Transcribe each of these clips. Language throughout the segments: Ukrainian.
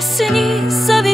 seni seviyorum.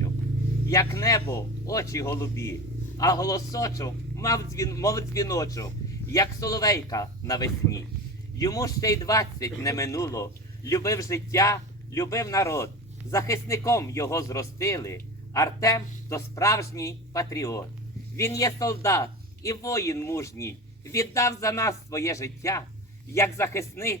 Як небо, очі голубі, а голосочок мав дзвін, мов дзвіночок, як соловейка навесні. Йому ще й двадцять не минуло, любив життя, любив народ, захисником його зростили. Артем то справжній патріот. Він є солдат і воїн мужній, віддав за нас своє життя, як захисник,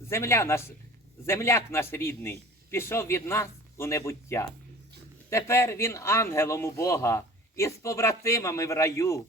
земля наш, земляк наш рідний, пішов від нас у небуття. Тепер він ангелом у Бога і з побратимами в раю,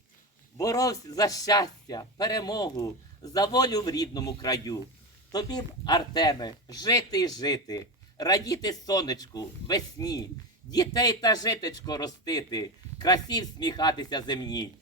боровся за щастя, перемогу, за волю в рідному краю. Тобі б, Артеме, жити й жити, радіти сонечку, весні, дітей та житечко ростити, красі всміхатися земні.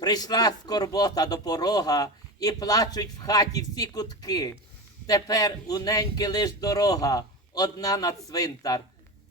Прийшла скорбота до порога, і плачуть в хаті всі кутки. Тепер у неньки лиш дорога, одна на цвинтар,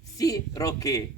всі роки.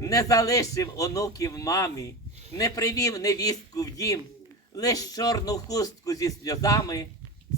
Не залишив онуків мамі, не привів невістку в дім, лиш чорну хустку зі сльозами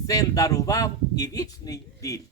син дарував і вічний біль.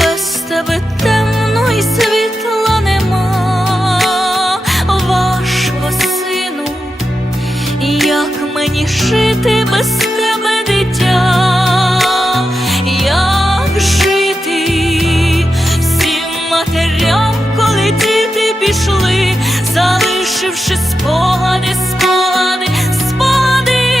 Залишивши спогади, спогади, спогади.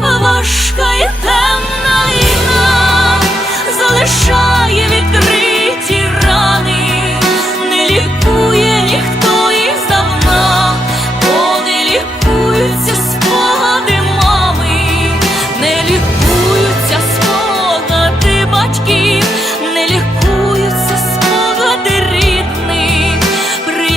Важка і темна війна залишає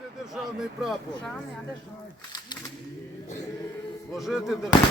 Зняти державний прапор. Служити державі.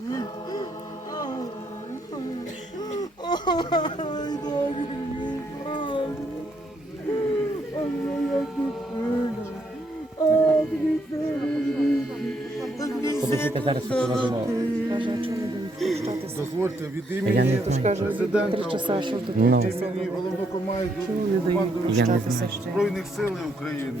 Подивіться зараз, що вона думала. Каже, а чого не будуть? Дозвольте від Я імені знаю. президента Три часа, що України, Ну. від імені головнокомандуючого не дають командуючого Я не знаю. Збройних сил України.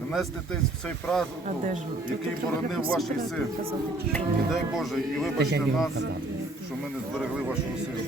Нанести цей праздник, де ж ви? який боронив ваші син. І дай Боже, і вибачте нас, що ми не зберегли вашого сина.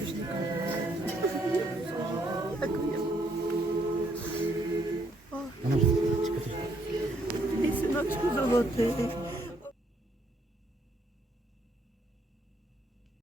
Мій синочку золотий.